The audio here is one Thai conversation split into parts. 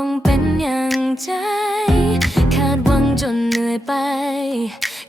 ต้องเป็นอย่างใจ คาดหวังจนเหนื่อยไป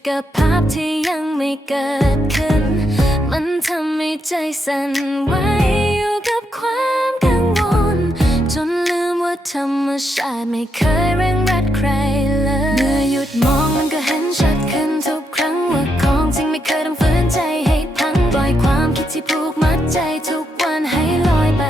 กับภาพที่ยังไม่เกิดขึ้น มันทำให้ใจสั่นไหวอยู่กับความกังวล จนลืมว่าธรรมชาติไม่เคยเร่งรัดใครเลยเมื่อหยุดมองมันก็เห็นชัดขึ้นทุกครั้งว่าของจริงไม่เคยต้องฝืนใจให้พังปล่อยความคิดที่ผูกมัดใจทุกวันให้ลอยไป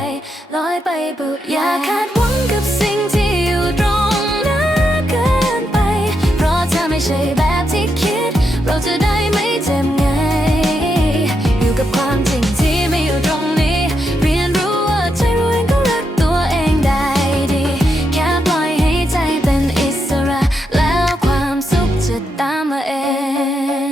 ลอยไปบุอย่าคาด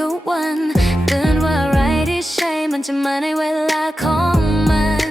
ทุกวันเตือนว่าอะไรที่ใช่มันจะมาในเวลาของมัน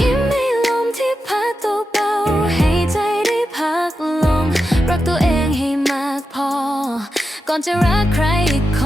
ยิ้มให้ลมที่พัดตัวเบาให้ใจได้พักลง รักตัวเองให้มากพอ ก่อนจะรักใครอีกค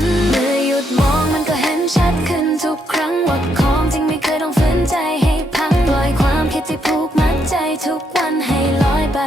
นเมื่อหยุดมองมันก็เห็นชัดขึ้นทุกครั้งว่าของจริงไม่เคยต้องฝืนใจให้พังปล่อยความคิดที่ผูกมัดใจทุกวันให้ลอยไป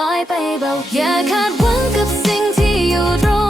ลอยไปเบาอย่าคาดหวังกับสิ่งที่อยู่ตรง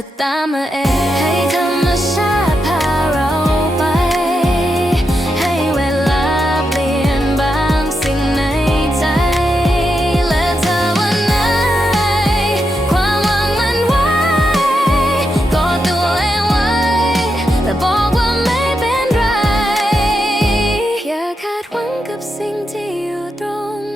สุขจะตามม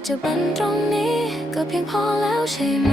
จจุบันตรงนี้ก็เพียงพอแล้วใช่ไหม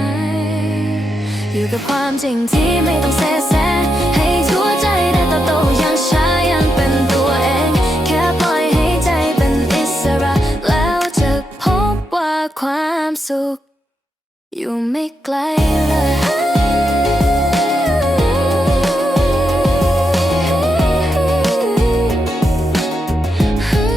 อยู่กับความจริงที่ไม่ต้องเสแสร้งให้ทั่วใจได้เติบโตอย่างช้ายังเป็นตัวเอง แค่ปล่อยให้ใจเป็นอิสระ แล้วจะพบว่าความสุข อยู่ไม่ไกลเลย